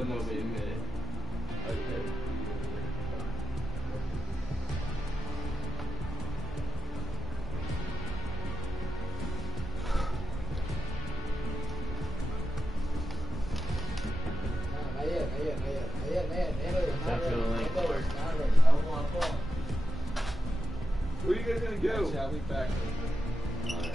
But no, wait a minute. Okay.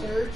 observe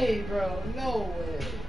way, bro. No way.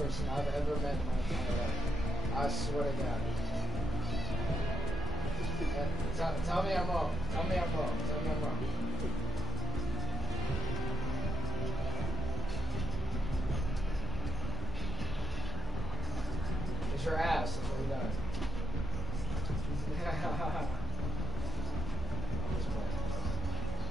person I've ever met in my entire life. I swear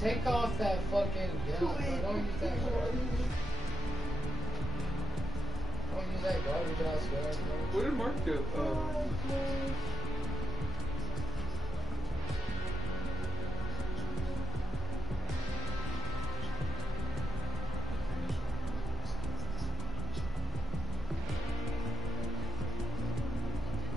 take off that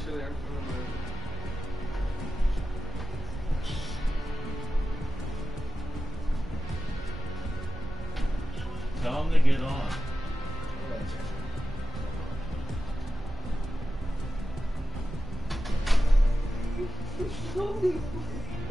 make sure they're in front of my. Tell him to get on.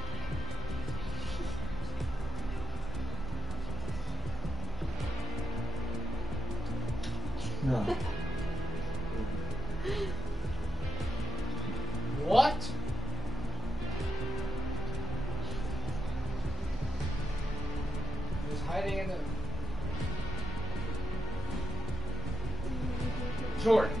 Jordan.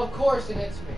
Of course it hits me.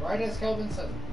Right as Kelvin said. Of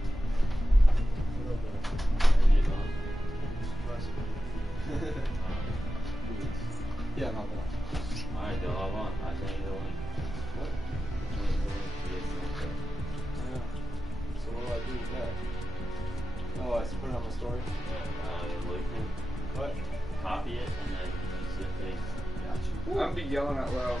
Gotcha. I'm be yelling out loud.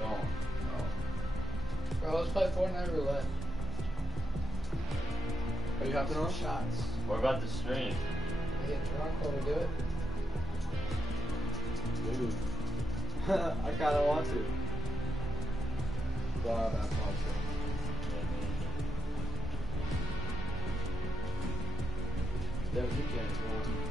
Don't. Bro, let's play Fortnite roulette. Are you hopping on? Shots. What about the stream? We get drunk while we do it. Dude. I kinda want to.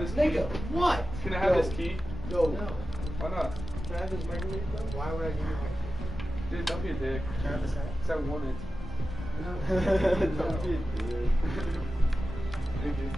Have this key? Nigga, what? Can I have Yo. this key? Yo, No. Why not? can I have his microwave though? Why would I give you my key? Dude, don't be a dick. Can I have this hat? Cause I want it. Don't be a dick. Thank you.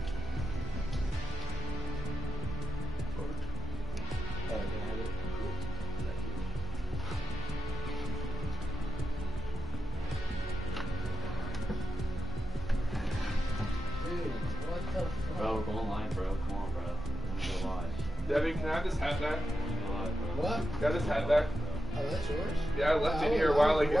Live. Devin, can I have this hat back? Let me go live, bro. What? Can I have this hat back? Oh, that's yours? Yeah, I left it Oh, here a while ago.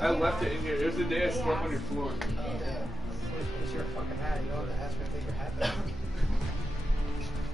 I left it in here. It was the day I slept on your floor. Oh, yeah. It's your fucking hat. You don't have to ask me to take your hat back.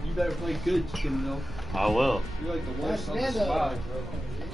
You better play good, chicken though. I will. You're like the That's worst on the spot, bro.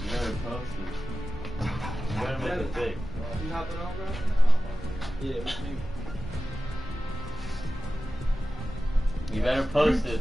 You better post it. You better make it big. You hopping on, bro? Yeah, with me. You better post it.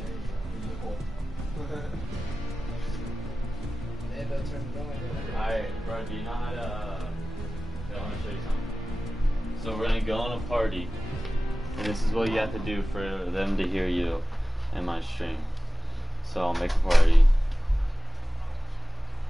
Alright, bro, do you know how to. Uh... I want to show you something. So, we're gonna go on a party, and this is what you have to do for them to hear you in my stream. So, I'll make a party.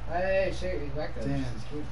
Hey, shit, he's back there. Damn. This is cute.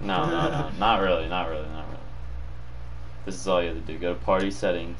No, no, no, not really, not really, not really. This is all you have to do. Go to party settings,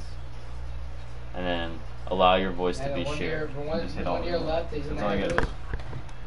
and then allow your voice to be when shared. you're- when And one- just hit when all of you're left, That's all you gotta do.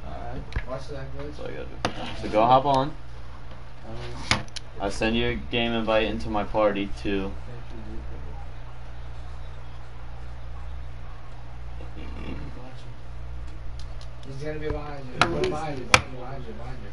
Alright, watch that. That's all you gotta do. So go hop on. I'll send you a game invite into my party too. He's gonna be behind you. Behind you, behind you, behind you, behind you.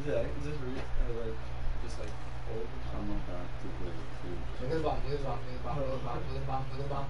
Is that is this real? Or uh, like just like old? Look at the bomb, look at the bomb, look at the bomb, look at the bomb, look at the bomb, look at the bomb.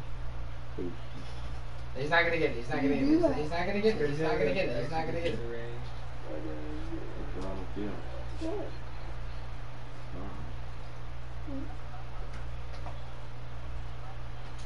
He's not gonna get it, he's not gonna get it, he's he's not gonna get it, he's not gonna get it, he's not gonna get it.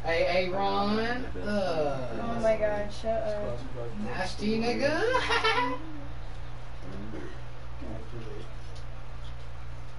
Hey, hey, Ron. Uh, Oh my god, shut up. Nasty nigga.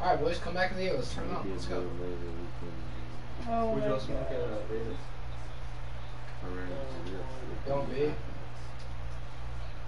Alright, boys, come back to the hill. Let's turn it on. Let's go. Oh my you also look at god. Vegas? Don't be.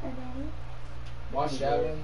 Okay. Watch Shadowing.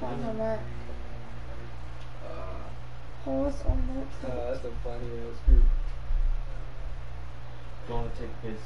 What's on that? Uh, on that? uh, that's a funny ass group. Going to take a piss.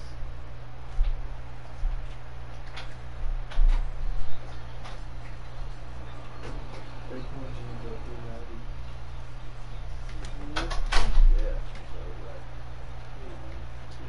Break one, you can go through reality. Yeah. so like,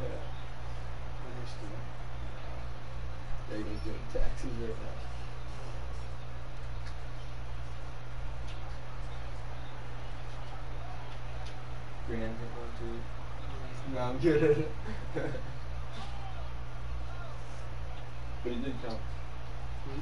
Yeah. Understand. They ain't doing now. Grand hit one. No, I'm good. but he did come. Hmm?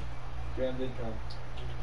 Graham did come. Hmm.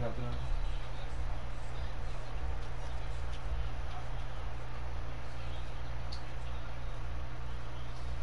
Nothing else?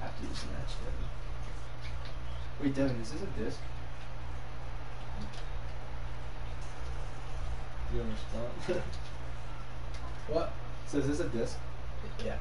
After this match, Devin. Wait, Devin, is this a disc? You don't respond. What? so is this a disc? Yeah.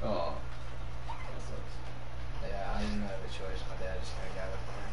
Oh. That sucks. Yeah, I didn't have a choice. My dad just kinda got it for me.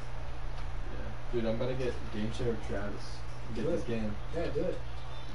Yeah. Dude, I'm about to get game share with Travis. Get Do this it. game. Yeah, do it.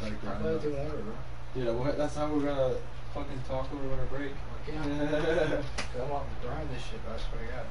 Like, I'll grind play it with you bro. Yeah, well, that's how we're gonna fucking talk over our break. Yeah. Come on, grind this shit, bro. I swear to God.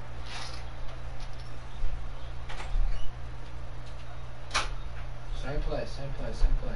Same place, same place, same place.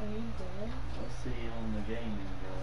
Are you dead? I'll see you on the game,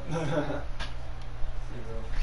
bro.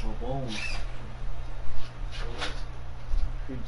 My bones. Preach.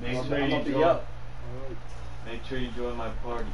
Make I'm sure gonna you join. up. Make Make sure you join my party.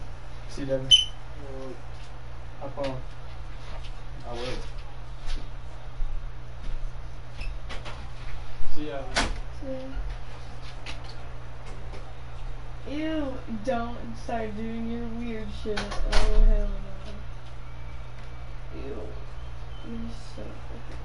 See you, Devin. Hop. I will. See ya. Ew, don't start doing your weird shit. Oh hell no. Ew. You're so fucking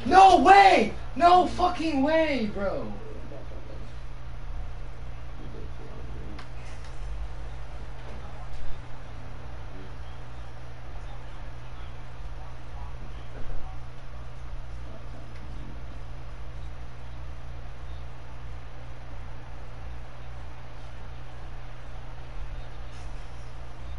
weird. No way! No fucking way, bro.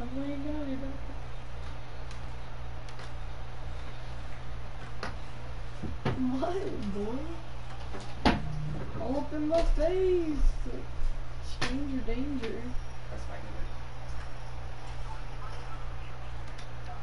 I'm laying down, you're back. What, boy? All up in my face. Stranger danger. That's my nigga.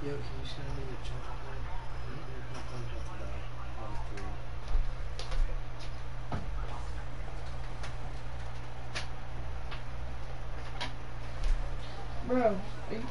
Yo, can you send me the jump. Bro, are you...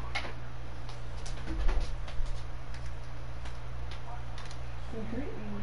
You're hurting me.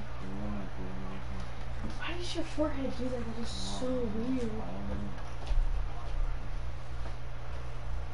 Why does your forehead do that? That is so weird.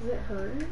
Does it hurt?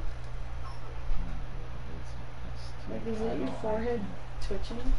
Like, is it your forehead twitching?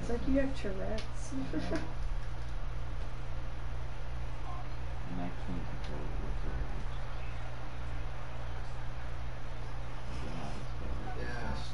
It's like you have Tourette's. Yes.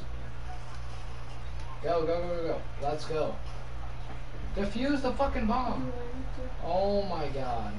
Go, go, go, go, go. Let's go. Defuse the fucking bomb. Oh my god.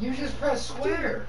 You just press square.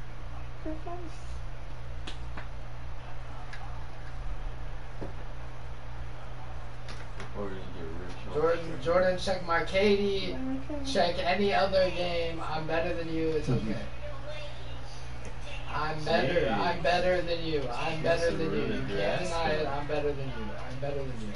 Or you get rich. off Jordan. Jordan, check my Katie. Check any other game. I'm better than you. It's okay. I'm better. I'm better than you. I'm Yes, better than you. really You can't deny it. it. I'm better than you. I'm better than you.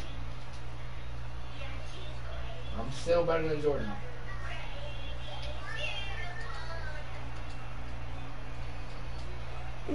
I'm still better than Jordan.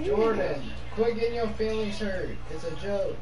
Jordan, quit getting your feelings hurt. It's a joke.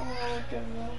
Oh, God.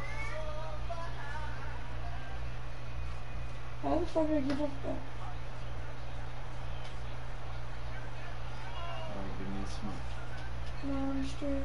Dude, sounds like me. How the fuck did I give up that? Alright, give me a smoke. No, I'm straight.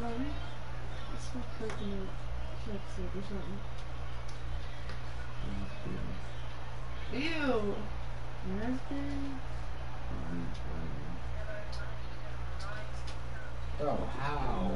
Mom, it's my coconut chapstick or something. Ew! Raspberry? Bro, how?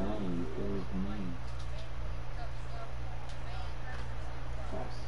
False.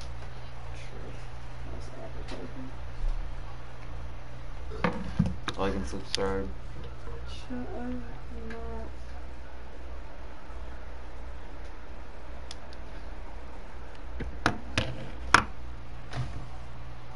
False advertising. Like and subscribe. Shut up, not.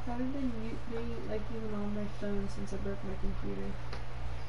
Haven't been u- being like even on my phone since I broke my computer.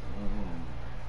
Oh,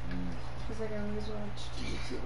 Cause like I always watched. YouTube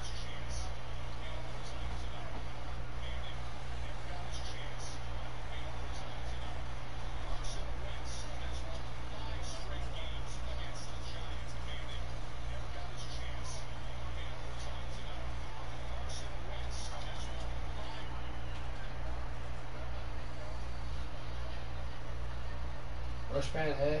Rush band A.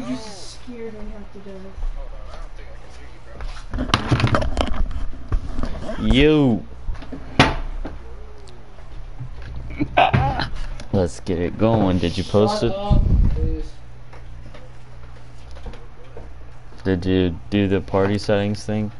You just scared me half to do death. You. Let's get it going. Did you post it? Did you do the party settings thing?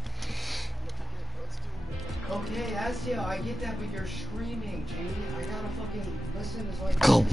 Okay, Asya, I get that, but you're screaming, Jamie. I gotta fucking listen as like. Good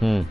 Hmm.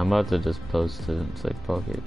I'm about to just post it. Fuck it.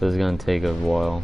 Cause it's gonna take a while.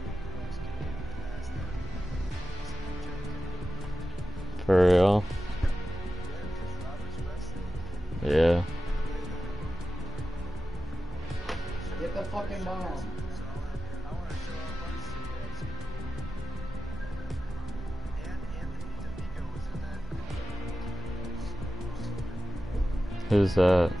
Who's that? Uh,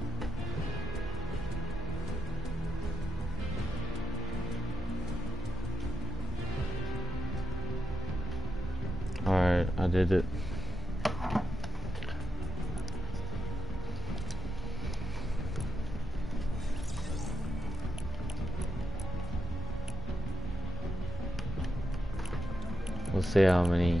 We'll see how many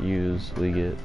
views we get.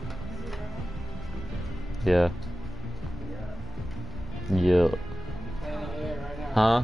Yeah. Yeah. Yeah. Huh?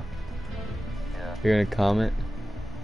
You're gonna comment?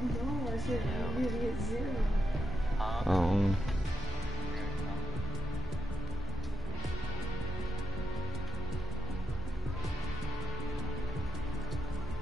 No, I said you're gonna get zero. Um.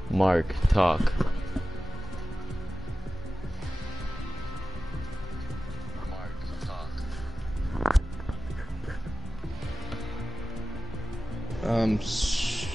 Mark, talk. Um, Hey,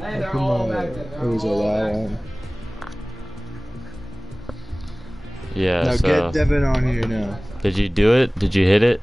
I they're put all my- back there. They're It all back on. Yeah, Now so get Devin on here now. did you do it? Did you hit it?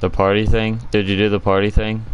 The party thing? Did you do the party thing?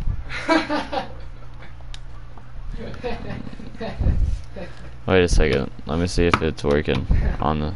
Wait a second. Let me see if it's working on the.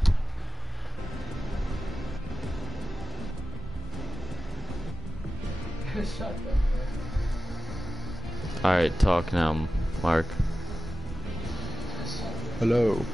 Alright, talk now, Mark. Hello.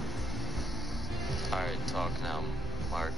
Alright, talk now, Mark.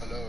Hello.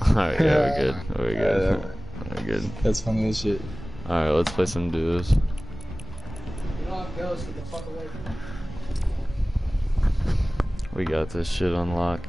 Alright, yeah, we're good. We're good. that- We're good. That's funny as shit. Alright, let's play some duos. You don't have ghosts. Get the fuck away from. We got this shit unlocked.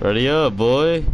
Ready up, boy.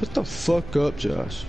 Shut the fuck up, Josh.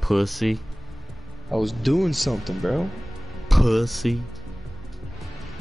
Pussy. I was doing something, bro. Pussy.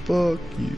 Fuck you.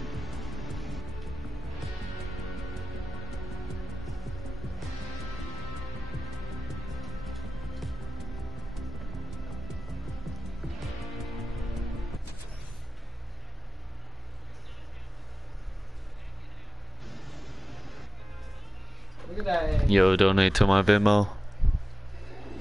Yo, donate to my Venmo.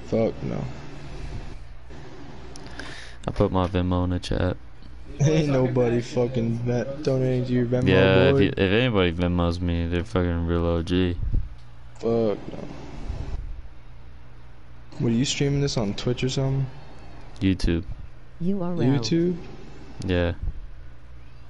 Fuck no. I put my Venmo in the chat. Ain't nobody fucking vet donating to your Venmo, yeah, if, boy. you, if anybody Venmos me, they're fucking real OG. Fuck no. What are you streaming this on Twitch or something? YouTube. You URL. YouTube? Yeah.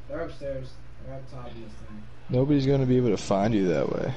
They're upstairs. They're up top of this thing. Nobody's gonna be able to find you that way.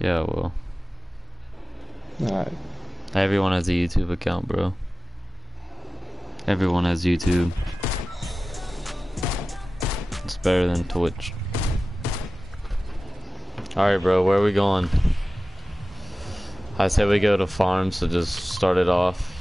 Yeah, well. Alright. Everyone has a YouTube account, bro. Everyone has YouTube. It's better than Twitch. Alright, bro, where are we going? I say we go to farms to just start it off.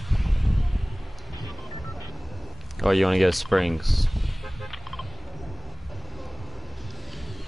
Or you want to go springs?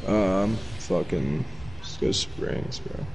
Um, fucking. Go Springs, bro.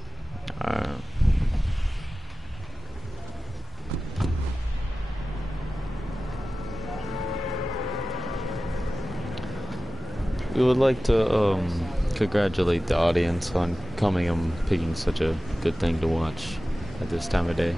We would like to um, congratulate the audience on coming and picking such a good thing to watch at this time of day.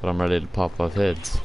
But I'm ready to pop off heads.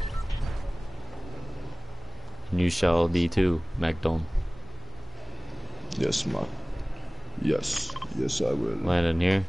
And you shall be too, MacDon. Yes, ma. Yes. Yes, I will. Landon here.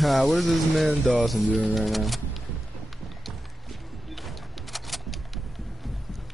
Hi, what is this man Dawson doing right now?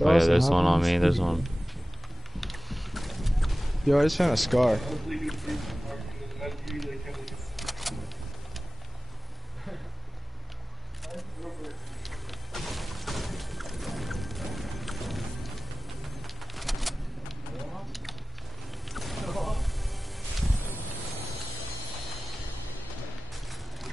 Oh yeah, there's one on me, there's one. Yo, I just found a scar.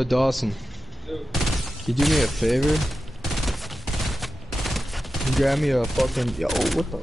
Yo, Dawson. Can you do me a favor? Can you grab me a fucking yo? What the?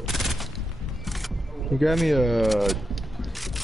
Can you grab me a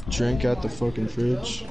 drink out the fucking fridge?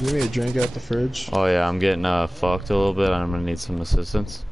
Give me a drink at the fridge. Oh yeah, I'm getting uh, fucked a little bit. I'm gonna need some assistance.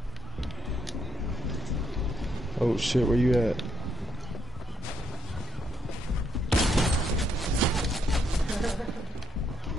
Oh shit, where you at?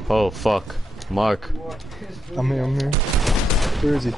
Oh fuck, Mark. I'm here, I'm here. Where is he?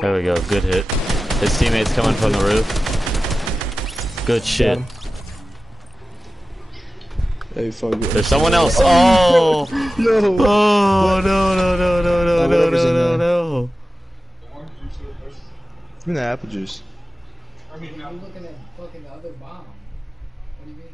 There we go. Good hit. His teammates coming from the roof. Good shit. Got. Hey, fuck it. There's someone else. Oh. oh. No! Oh no no no no no no no whatever's in no no. Give me the apple juice. I mean, I'm looking at fucking the other bomb. What do you mean?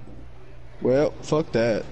Well, fuck that.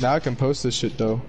Now I can post this shit though.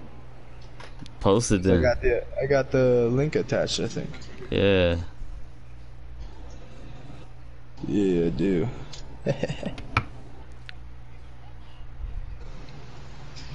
Posted I then. I got the I got the link attached. I think. Yeah. Yeah, I do.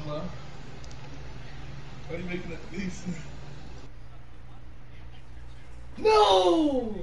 hello? Why are you making that face? No!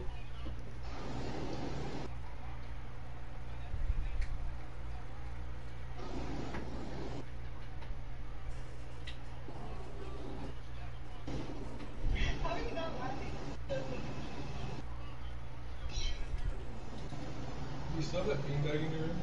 Still have that beanbag in your room?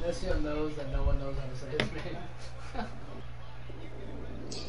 Nessie knows that no one knows how to say his name.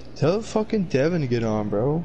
Tell fucking Devin to get on, bro.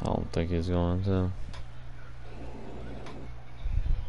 I don't think he's going to.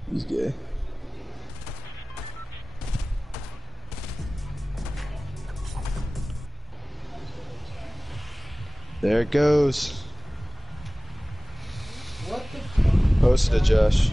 He's gay. There it goes. What the? Posted it, Josh.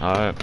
All right.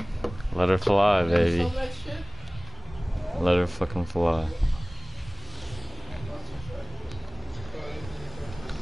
Let her fly, baby. Some of that shit? Let her fucking fly.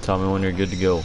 Tell me when you're good to go.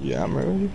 Yeah, I'm ready.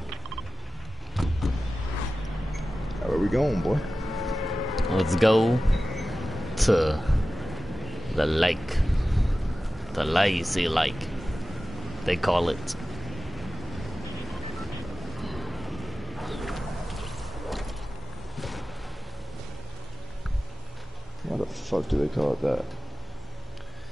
Now, where we going, boy? Let's go to the lake. The lazy lake. They call it. Why the fuck do they call it that?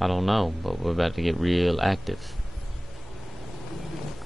I don't know, but we're about to get real active.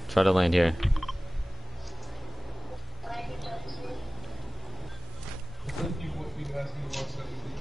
Try to land here. I think you want me to ask me to watch that movie.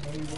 Why do you watch it now? Because we don't have to watch it.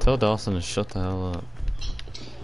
Tell Dawson to shut the hell up.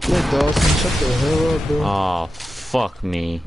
Yeah, Dawson, shut the hell up, bro. Oh, fuck me.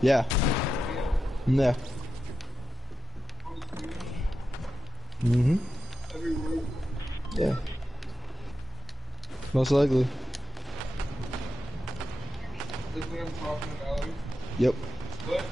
Yeah. Yeah. Mm-hmm. Most likely. This when talking about. Yep. What?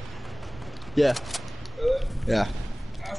Yeah. Really? Yeah.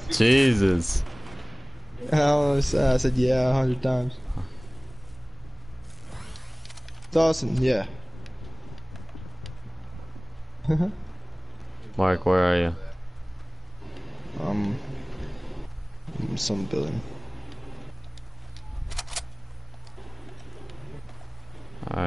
Jesus. I, almost, uh, I said yeah a hundred times. Dawson, yeah. Mark, where are you? um, I'm some building.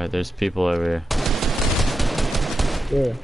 Alright, there's people over here. Where?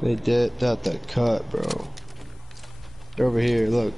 They did that that cut, bro. They're over here, look.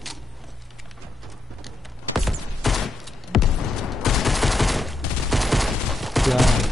Down.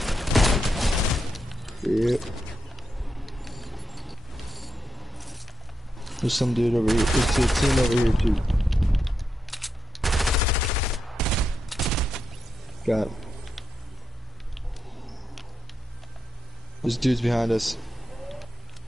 Yep. There's some dude over here. There's a team over here too. Got him. There's dudes behind us.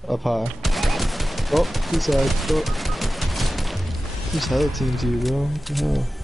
Up high. Oh, he's side. Oh. There's hella teams here, bro. What the hell?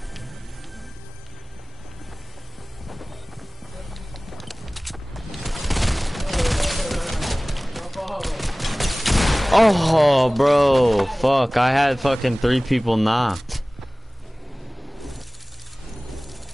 Oh, bro. Fuck. I had fucking three people knocked.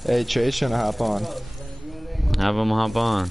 Hey, Trey's trying to hop on. Have them hop on.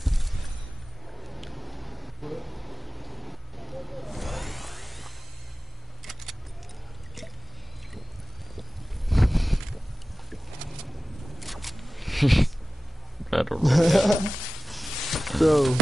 Better. Bro,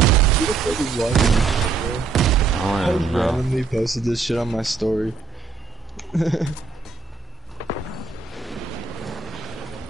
who the fuck is watching this, bro? I don't even know. randomly posted this shit on my story.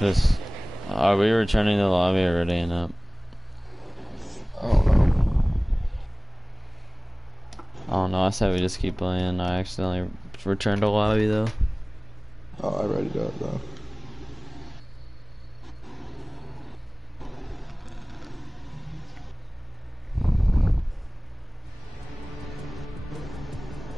Just, are we returning to the lobby or readying up? I don't know. I don't know. I said we just keep playing. I accidentally returned to lobby though. Oh, I read it up though.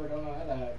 Oh, into a rapper, don't know how to act.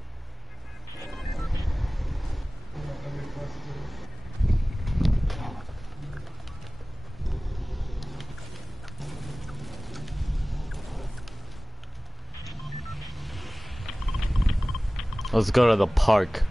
Let's go to the park.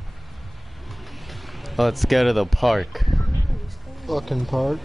Let's go to the park. Fucking park.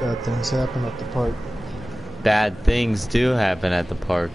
Bad things happen at the park. Bad things do happen at the park.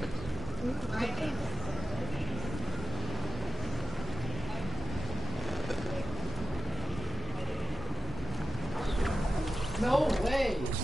No way, dude.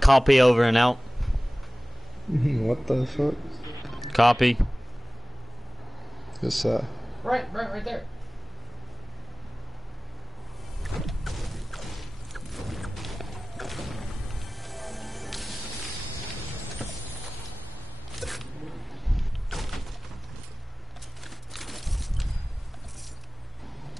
Copy over and out. what the fuck? Copy. Yes, uh, Right, right, right there.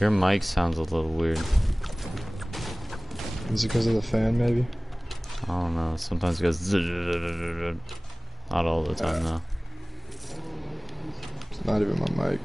Your mic sounds a little weird. is it because of the fan, maybe? I don't know. Sometimes it goes. Not all the time though. It's not even my mic.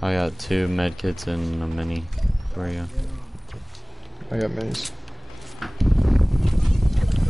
I got two med kits and a mini for you. I got minis.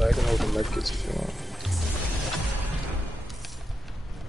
I can hold the medkits if you want.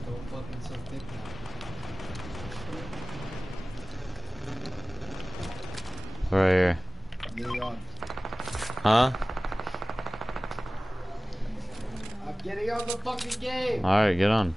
Don't fucking Right here. now. Get it on. Huh? I'm getting on the fucking game. Alright, get on.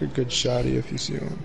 A good shotty if you see one.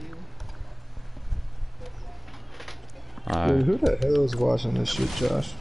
Dude, who the hell is watching this shit, Josh?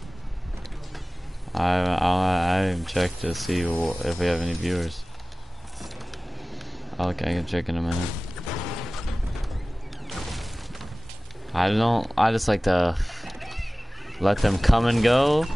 I, I, I haven't to see if we have any viewers. Okay, I can check in a minute. I don't, I just like to let them come and go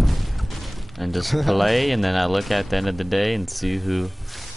and just play and then I look at the end of the day and see who,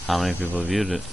how many people viewed it.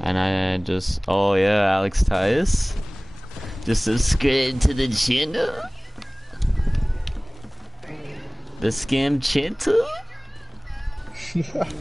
And I just, oh yeah, Alex Tias. Just subscribe to the channel. The scam channel.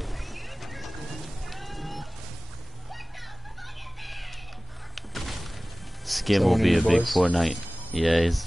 Skim will be a the big? Fortnite. Yeah, he's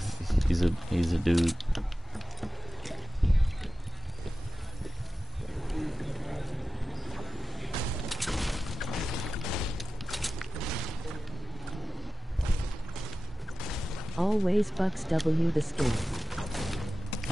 he's a he's a dude. Always Bucks W the skin.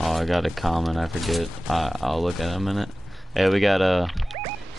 Oh, I got a comment. I forget. I, I'll look at it in a minute. Hey, we got uh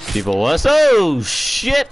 people. What's oh shit?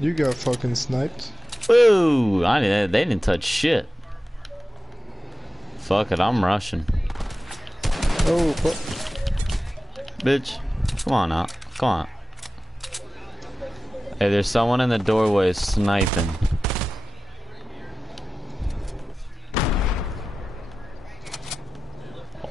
You got fucking sniped. Woo! I didn't. They didn't touch shit. Fuck it. I'm rushing, Oh, fuck. bitch. Come on out. Come on. Hey, there's someone in the doorway sniping.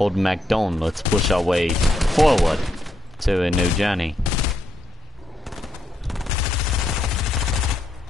Old MacDonald, let's push our way forward to a new journey.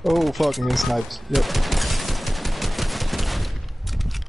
Oh, fucking me sniped. Yep.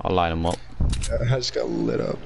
I'll light him up. I just got lit up.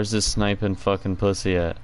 Where's this sniping fucking pussy at?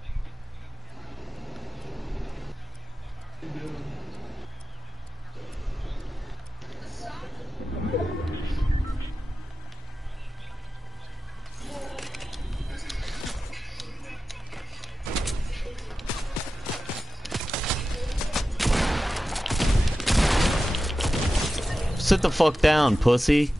Sit the fuck down, pussy.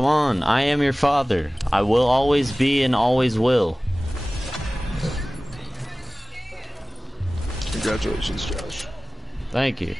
Come on, I am your father. I will always be and always will. Congratulations, Josh. Thank you.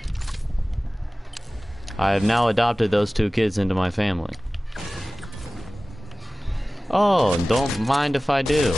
I have now adopted those two kids into my family. Oh, don't mind if I do.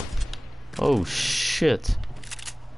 Oh shit.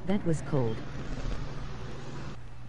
That was cold.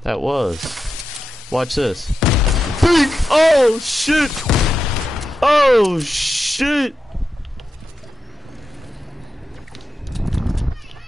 That was. Watch this. Peek! Oh shit! Oh shit!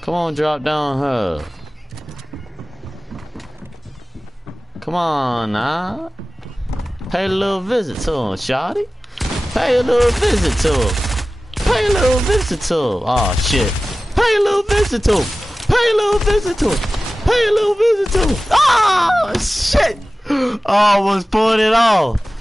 Come on, drop down her. Come on, now. Pay a little visit to him, shawty. Pay a little visit to him. Pay a little visit to him. Oh shit. Pay a little visit to him. Pay a little visit to him. Pay a little visit to him. Oh shit. Oh, I was pulling it off.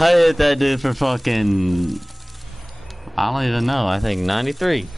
I hit that dude for fucking. I don't even know. I think 93.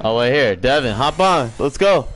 Oh, wait here. Devin, hop on. Let's go.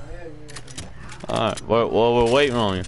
Alright, we're, well, we're waiting on you.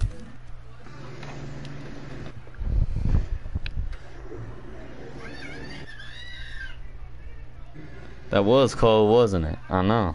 That was cold, wasn't it? I know.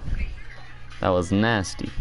That was nasty.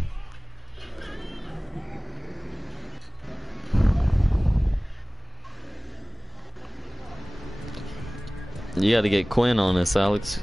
You gotta get Quinn on this, Alex.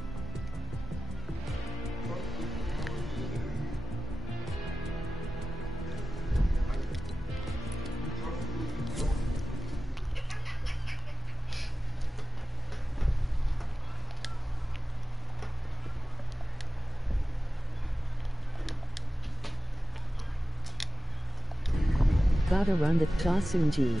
Gotta run the Chasunji.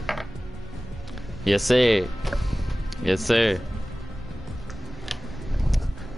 Yes, sir. Yes, sir.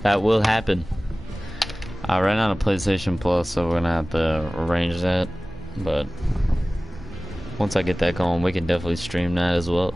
That will happen. I ran out of PlayStation Plus, so we're gonna have to arrange that. But once I get that going, we can definitely stream that as well.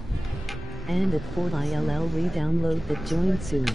And at Fort ILL re-download the join soon.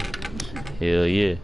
Hell yeah.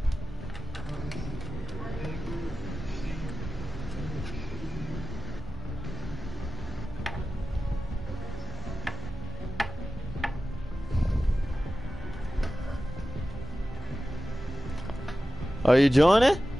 Are you joining?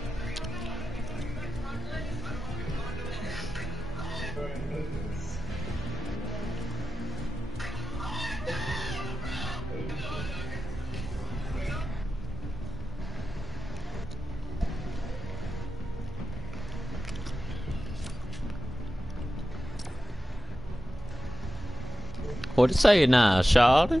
What you say now, Shawty?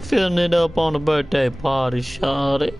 Filling it up on the birthday party, Shawty.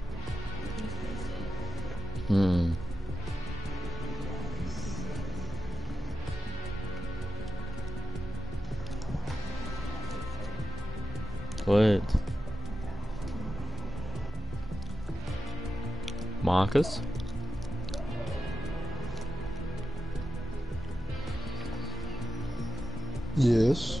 Yes.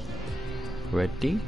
Ready?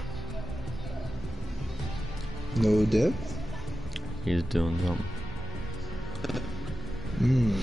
No depth. He's doing something. Hmm.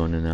in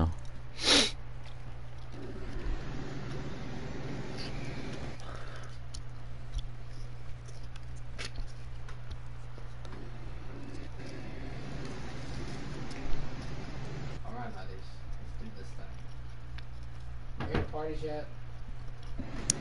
parties yet?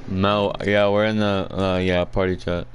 No, yeah, we're in the, uh, yeah, party chat.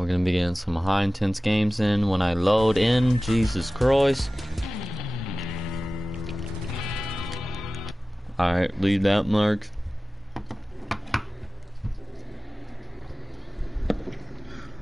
We're gonna be getting some high intense games in when I load in. Jesus Christ. Alright, leave that mark.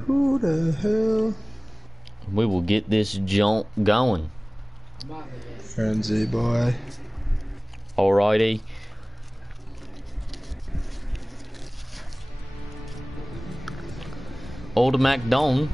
Who the hell? We will get this jump going. I'm out of the game. Frenzy boy. Alrighty. Old MacDonald.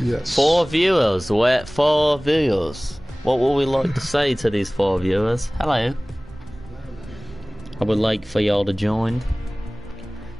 Yes. Four viewers. We're at four viewers. What would we like to say to these four viewers? Hello. I would like for y'all to join.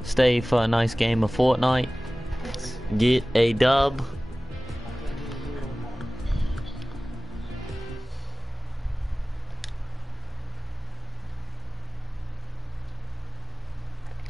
Stay for a nice game of Fortnite. Get a dub.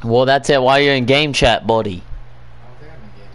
Well, that's it. While you're in game chat, buddy. I don't think I'm in game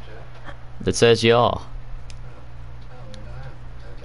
chat. It says you are. Oh,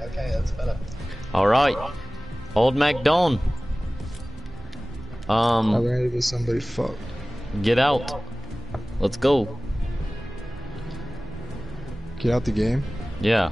Okay, that's better. Alright. Old MacDon. I Um, ran into somebody. Fuck. get out. Let's go. Get out the game. Yeah.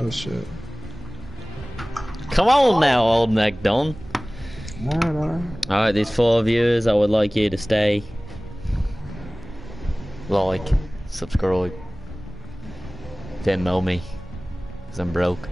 Oh shit. Come on now, old MacDon. Nah, nah. Alright, these four viewers, I would like you to stay. Like, subscribe. Venmo me. Because I'm broke.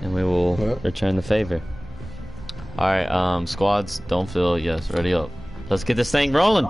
And we will What? return the favor. Alright, um, squads, don't feel, yes, ready up. Let's get this thing rolling.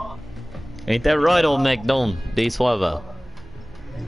Ain't that right, old MacDon? D Suavo.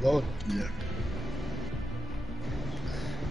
Go. Yeah.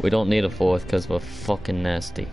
We don't need a fourth because we're fucking nasty.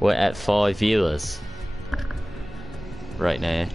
We're at five viewers right now.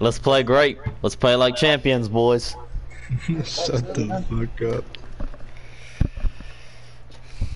Let's play great. Let's play like champions, boys. Shut the fuck up.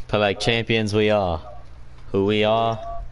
Play like champions we are. Who we are,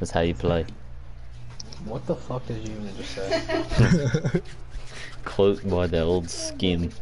is how you play. What the fuck did you even just say? Quote by the old skin.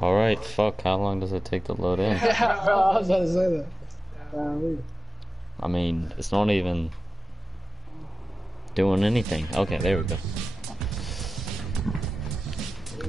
Alright, fuck, how long does it take to load in? I was about to say that. I mean, it's not even doing anything. Okay, there we go.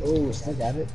Oh, I got it.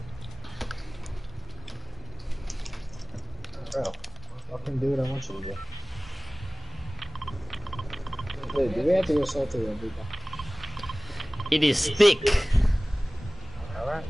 Fucking do what I want you to do. Wait, do we have to go salt to the people? It is thick! Alright.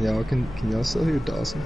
Y'all can can y'all still hear Dawson?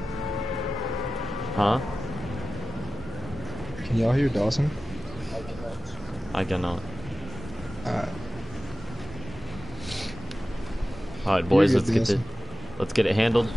Huh? Can y'all hear Dawson? I cannot. Alright. Alright, boys, let's good, get it. Let's get it handled.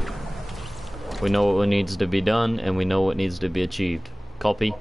We know what needs to be done, and we know what needs to be achieved. Copy.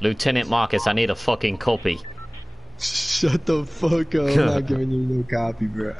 Lieutenant Marcus, I need a fucking copy. Shut the fuck up. I'm not giving you no copy, bro.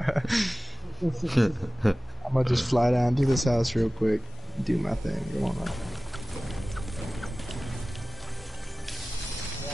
I'm gonna just fly down to this house real quick. Do my thing. Come on, man.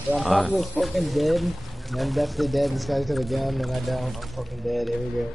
Bro, I'm probably fucking dead. And I'm definitely dead. This guy's got a gun, and I don't. I'm fucking dead. Here we go.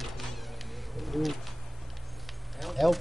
Ooh. Help.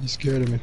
You scared of me.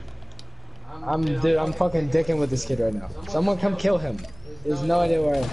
I'm dude. I'm fucking dicking with this kid right now. Someone come kill him. There's no idea where. I am.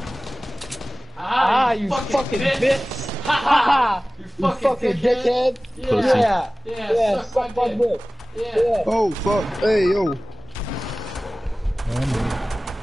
Ah, you fucking bitch! Ha ha! You fucking dickhead! Pussy. Yeah, Yeah, yeah, suck suck my my dick. dick. Yeah. Yeah, Oh fuck. Hey yo.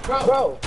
Bro. bro.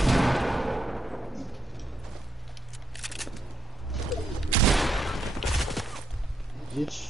Bitch.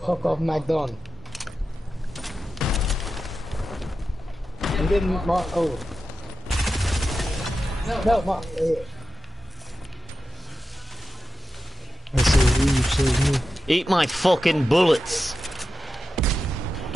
Fuck off, McDonald. I'm getting my oh. No, my. Uh, I said leave, says me. Eat my fucking bullets!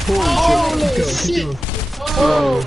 holy Go, shit! keep going. Oh!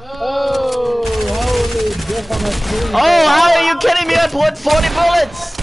Oh! Holy dick on the screen! Oh, how are you kidding me? I put 40 bullets!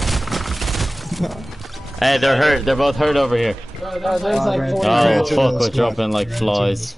hey, they're hurt. They're both hurt over here. Bro, Oh, there's there's Oh, like right 40 there. Oh, fuck, we're dropping like flies.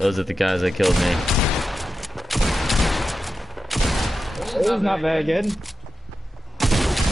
Those are the guys that killed me. It was not very good.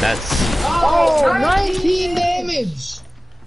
That's Oh, 19 damage!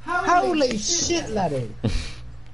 Holy shit, laddie!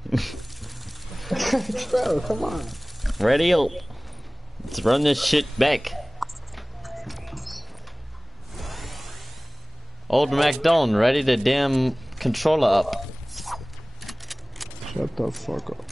Bro, come on. ready up. Let's run this shit back. Old MacDonald, ready to damn controller up. Shut the fuck up.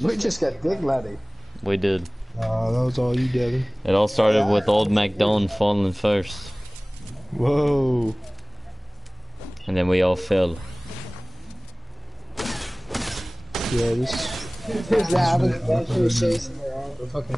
We just got dick laddie. We did. Uh, that was all you, Devin. It all started with old MacDonald falling first. Whoa. And then we all fell. Yeah, this. Who's that? I was actually chasing around the fucking.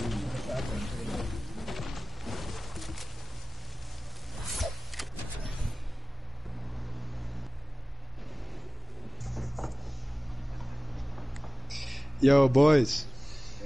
Yo, boys.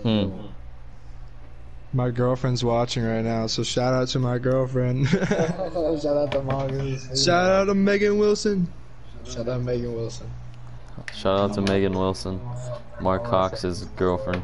Hmm. My girlfriend's watching right now, so shout out to my girlfriend. Shout out to Marcus. shout out to Megan Wilson. Shout out to Megan Wilson. Shout out to Megan Wilson, Mark Cox's girlfriend.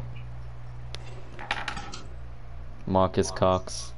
Marcus Cox,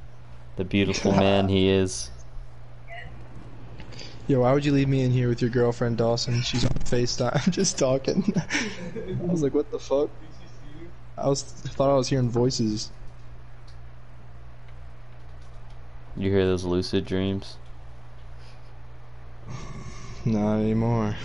the beautiful man he is. Yo, why would you leave me in here with your girlfriend Dawson? She's on FaceTime, just talking. I was like, what the fuck? I was thought I was hearing voices. You hear those lucid dreams? Not anymore.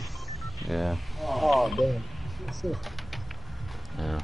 Yeah, Oh, damn. yeah.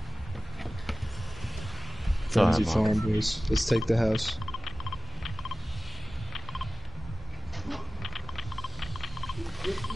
It's alright, Frenzy Mark. Farm boys. Let's take the house.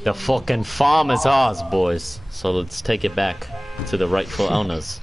The fucking farm is ours, boys. So let's take it back to the rightful owners.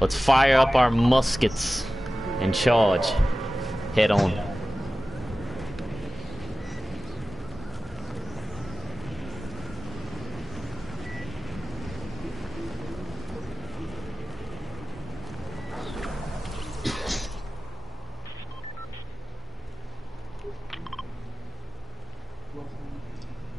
Let's fire up our muskets and charge. Head on.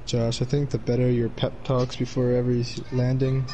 Josh, I think the better your pep talks before every landing,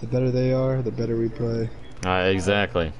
the better they are, the better we play. Uh, exactly.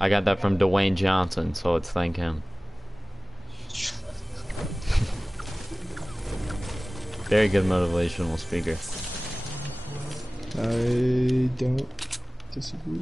I got that from Dwayne Johnson, so let's thank him. Very good motivational speaker. I don't disagree.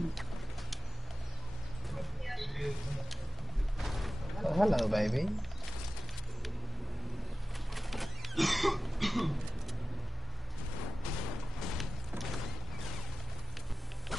Oh, hello, baby.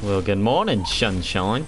Well, good morning, sunshine.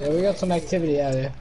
Yeah, we got some activity out here.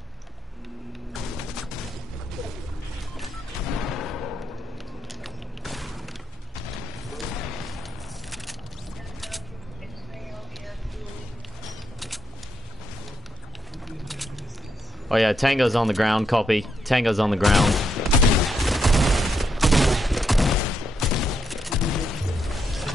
Oh yeah, Tango's on the ground, copy. Tango's on the ground.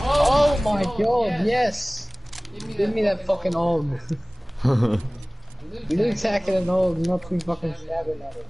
Oh my god, yes! Give me that fucking og. You're attacking an og, not be fucking stabbing at it.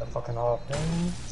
The fucking og thing.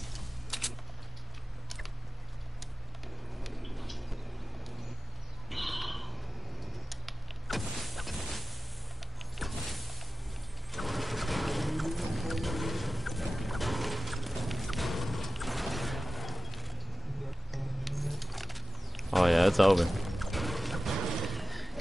It's over.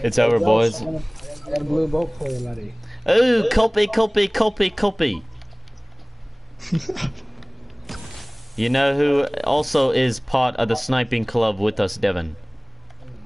It's over, boys. Got blue boat for you, laddie. Ooh, copy, copy, copy, copy. You know who also is part of the sniping club with us, Devin?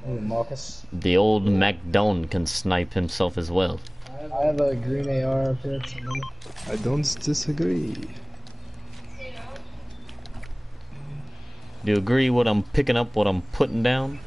Marcus. The old MacDonald can snipe himself as well. I have a green AR up here. somewhere. I don't disagree. Do you agree what I'm picking up, what I'm putting down?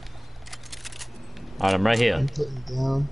Alright, I'm right here. I'm putting down.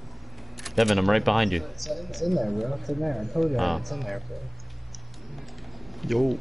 Devin, I'm right behind you. It's, it's in there, bro. It's in there. I told you Oh. it's in there, bro. Yo.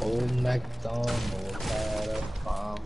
Old MacDonald had a farm.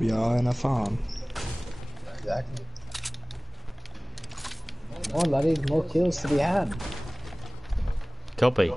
We are in a farm. Exactly. Come on, laddie. More kills to be had. Copy.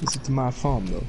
This is my farm though.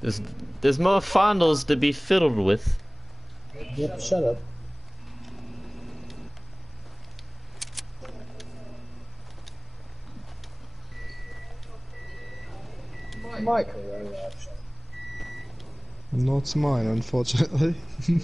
There's there's more fondles to be fiddled with. Yep, shut up. Not mine, unfortunately.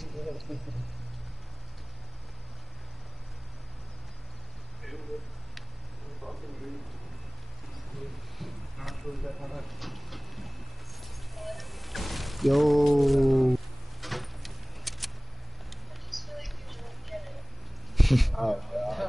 Yo.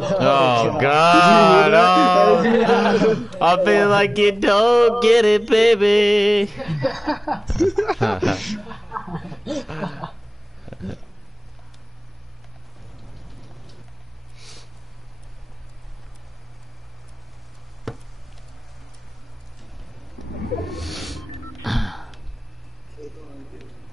Oh God! Oh. I feel like you don't get it, baby.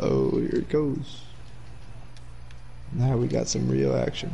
Oh, here it goes. Now we got some real action.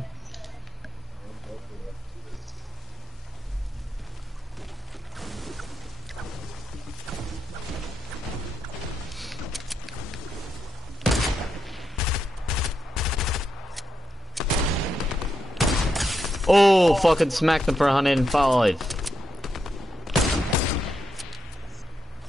Oh, fucking smacked them for 105.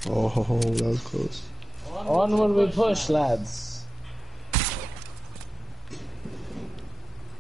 Oh, that was close. Onward we push, lads.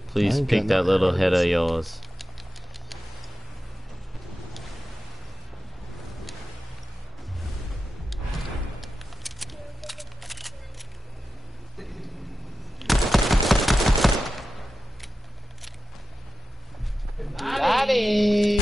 Please pick that little head of yours. Daddy!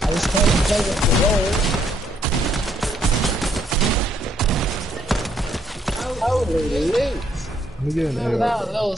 I just came to play with the Let me get an arrow.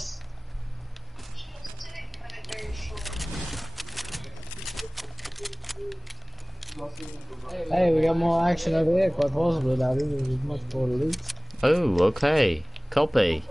Hey, we got more action over here, quite possibly, Daddy. There's much more loot. Oh, okay. Copy.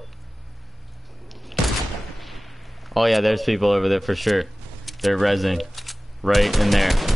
Oh yeah, there's people over there for sure. They're rezzing. Right in there.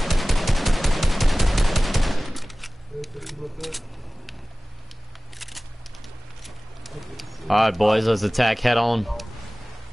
Alright boys, let's attack head on.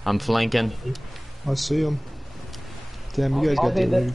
I'm flanking. I see him. Damn, you guys I'll got the be.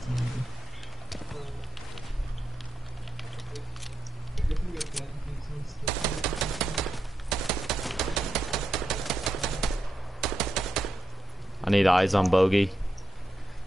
I need eyes on bogey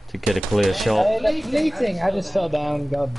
to get a clear shot. Hey, that's fleeting. I just fell down. God.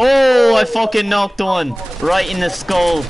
Oh, I fucking knocked one right in the skull.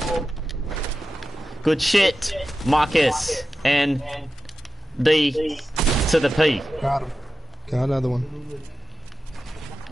Good shit, Marcus and D to the P. Got him. Got another one.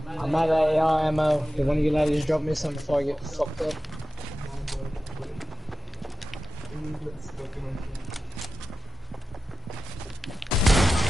I'm out of AR ammo. Can one of you ladies drop me some before I get fucked up?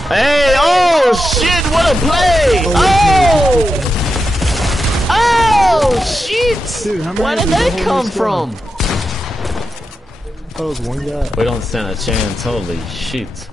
Hey, oh shit, what a play! Oh! Oh shit! Dude, Where did of that come from? I thought it was one guy. We don't stand a chance, holy shit.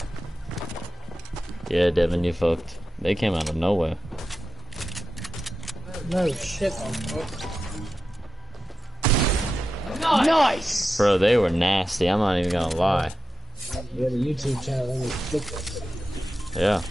Yeah, Devin, you fucked. They came out of nowhere. No shit. Nice! Bro, they were nasty, I'm not even gonna lie. Yeah, the YouTube channel. Let me click this. Yeah.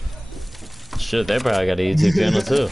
Shit, they probably got a YouTube channel too.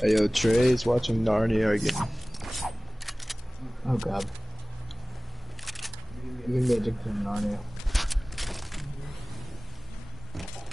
Hey yo, Trey's watching Narnia again. Oh god. You can get addicted to Narnia.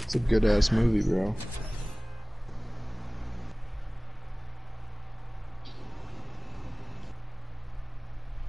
It's a good ass movie, bro.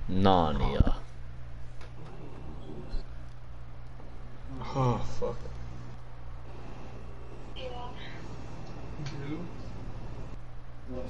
Narnia. Oh fuck.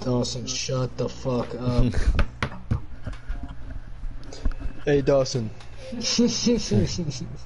Dawson, shut the fuck up. Hey Dawson,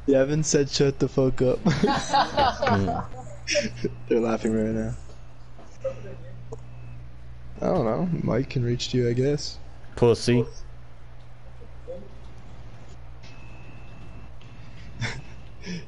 Devin said shut the fuck up. They're laughing right now. I don't know. Mike can reach you, I guess. Pussy.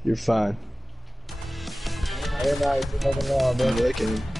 You're fine. Hey, Mike, you never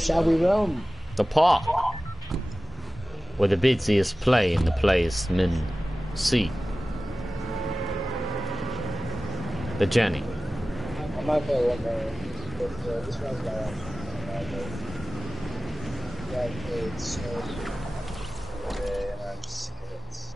shall we roam? The park. Where the busiest play in the players men see. The journey. I might play one more. But, this one's my own. Yeah, I played Snow today, and I'm sick of it.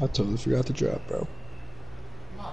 I totally forgot to drop, bro.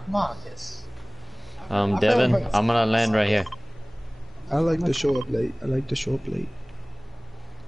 Marcus. Um, Devin, I'm gonna land right here. I like to show up late. I like to show up late.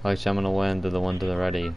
Actually, I'm gonna land to the one to the right of you.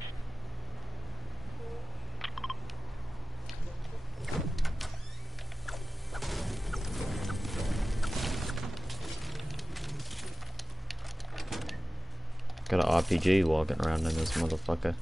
Got an RPG walking around in this motherfucker.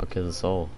I'll kill the soul.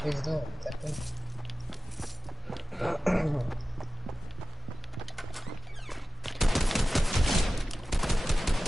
Please don't.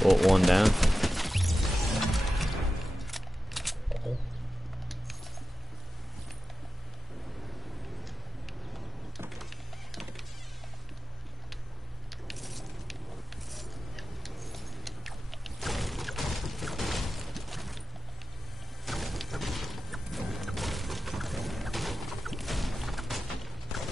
Put one down.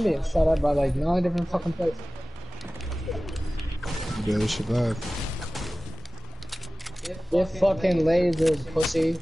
I'm being shot at by like nine different fucking places. You better survive. Get fucking lasers, pussy.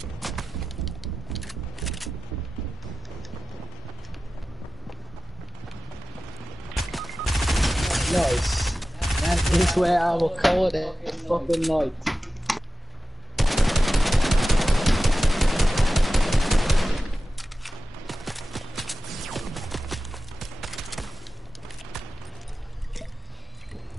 Nice. That is where I will call it fucking night.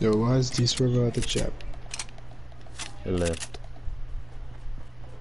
Yo, why is D Swerve out the chat? It left.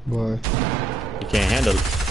Why? You can't handle it.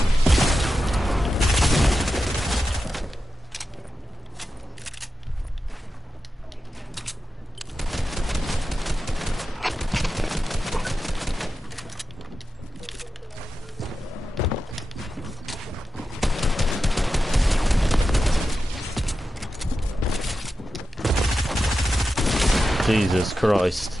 Christ.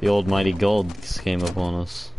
The almighty god came upon us.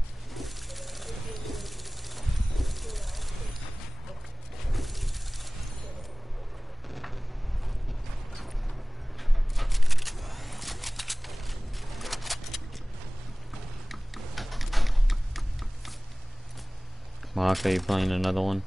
Mark, are you playing another one?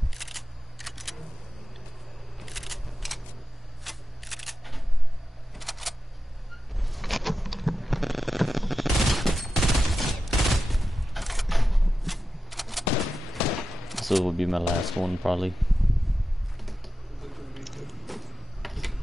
This will be my last one, probably.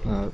Uh,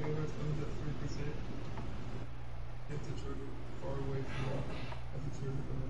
Yeah, that's under that three percent. Hit the trigger far away from that. That's the trigger from the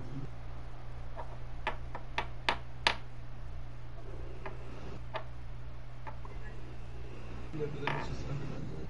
Yeah, but then it's just under that. goal.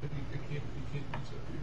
But you, it can't, you can't reach up here.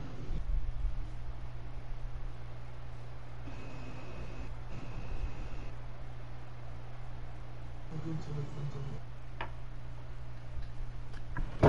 I'll go to the front of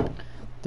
it.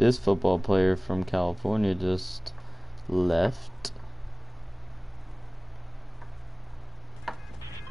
This football player from California just left.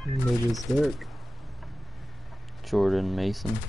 Maybe it's Derek. Jordan Mason.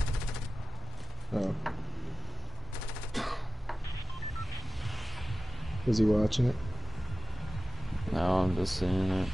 Oh. Was he watching it? No, I'm just seeing it.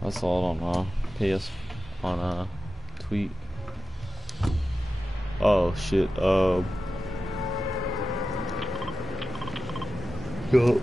That's all I saw it on uh, PS on a uh, tweet. Oh shit. Um. Yup.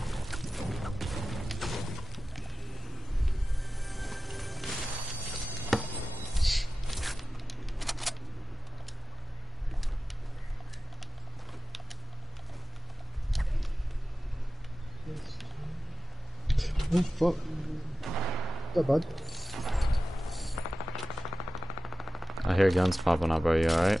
Guns popping up. Are you alright?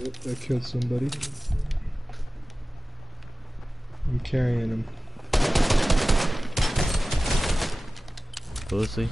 Yep, I killed somebody. I'm carrying him. Pussy.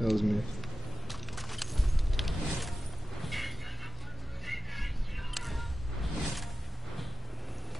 That was me.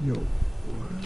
Yo, what?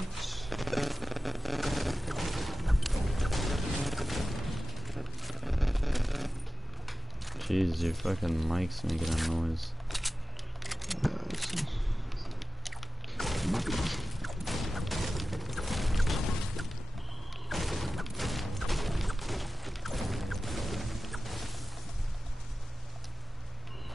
Jeez, your fucking mic's making a noise.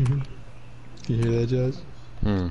Mhm. you hear that, Jazz? Hmm.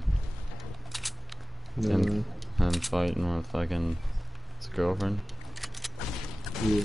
No. I'm fighting with fucking his girlfriend. Yeah.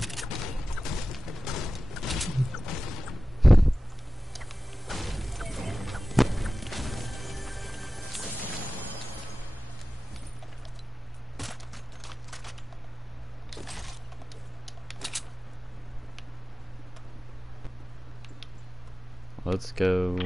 Let's go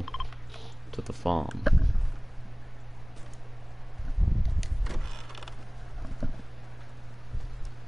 to the farm.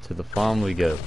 To the farm we go.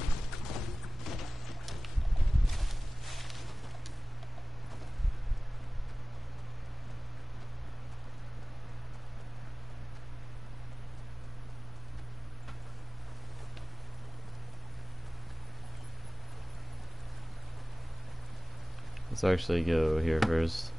Let's actually go here first.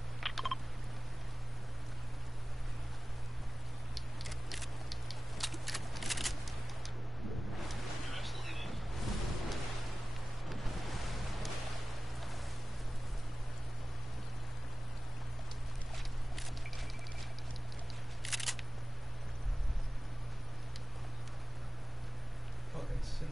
Fucking sin.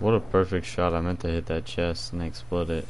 What a perfect shot. I meant to hit that chest and explode it.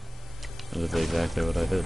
That is exactly what I did.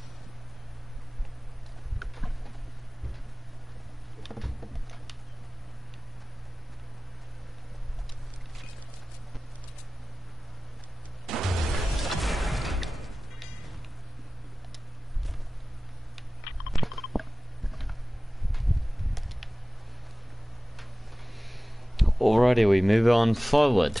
Alrighty, we move on forward.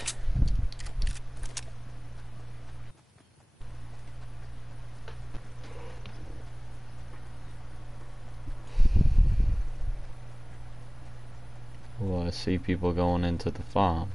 Oh, I see people going into the farm.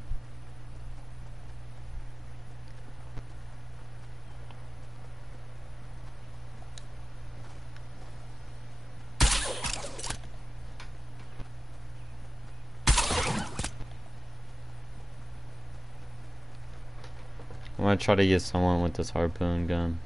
Try to get someone with this harpoon gun.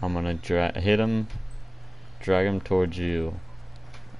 I'm gonna hit him, drag him towards you,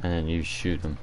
and then you shoot him.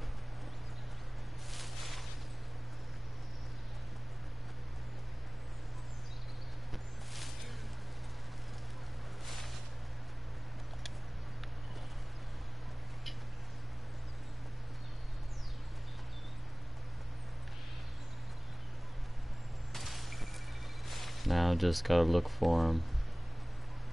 Now just gotta look for him.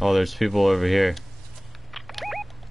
Oh, there's people over here.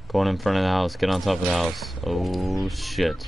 Going in front of the house. Get on top of the house. Oh, shit.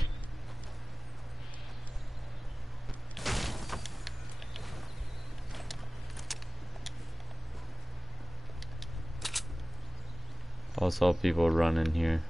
I saw people running here.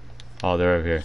Oh, they're over here.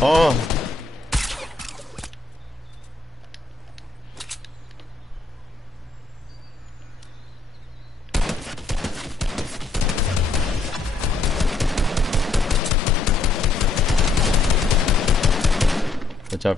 Oh!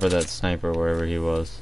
That sniper wherever he was.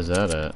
Where's that at?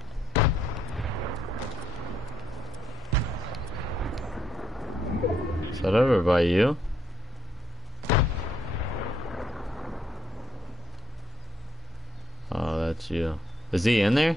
Is that over by you? Oh, that's you. Is he in there?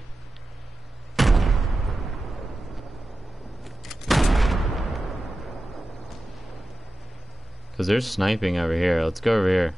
Cause they're sniping over here. Let's go over here.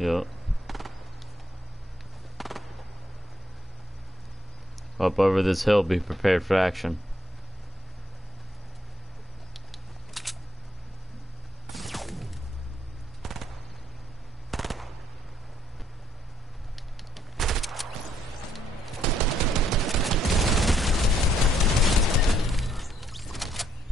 Yep. Up over this hill, be prepared for action.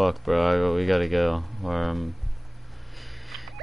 Fuck, bro, I, we gotta go, or I'm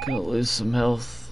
gonna lose some health.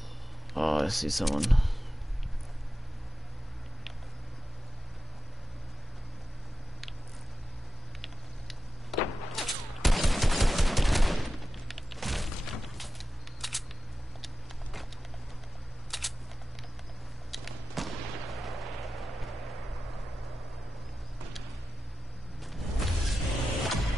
Oh, I see someone.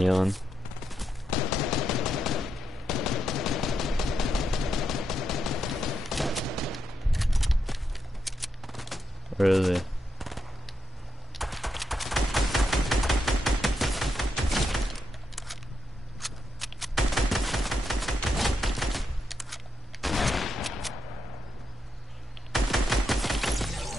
Healing.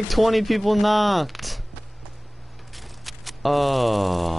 Like 20 people knocked. Oh.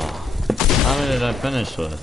How many did I finish with?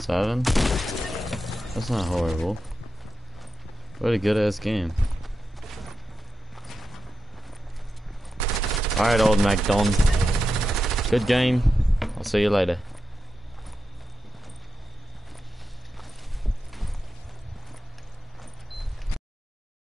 Seven? That's not horrible. What a good ass game. Alright, old MacDon. Good game. I'll see you later.